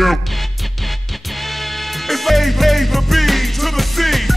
now. It's A, A to B to the C.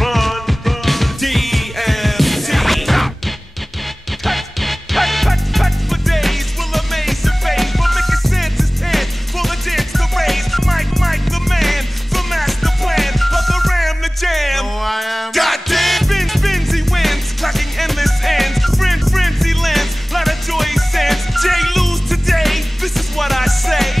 say.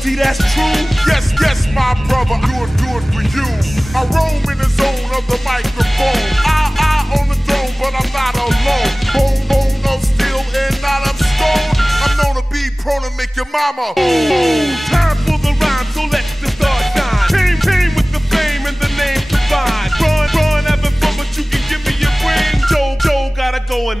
loyalty, that's true. Yes, yes, my brother, I do it, do it for you. I roam in the zone of the microphone. I, I on the throne, but I'm not alone. Bone, bone of steel and not of stone. I'm known to be prone to make your mama. Ooh, time for the rhyme, so let the start shine. Came, came with the fame and the name divine. Run, run, having fun, but you can give me your brain. Joe, Joe, gotta go and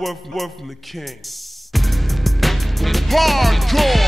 work, work from the king. Hardcore.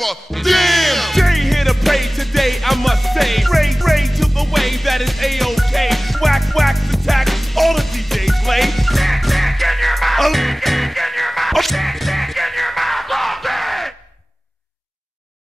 damn. Jay here to play today, I must say. Ray, ray to the way that is A-OK.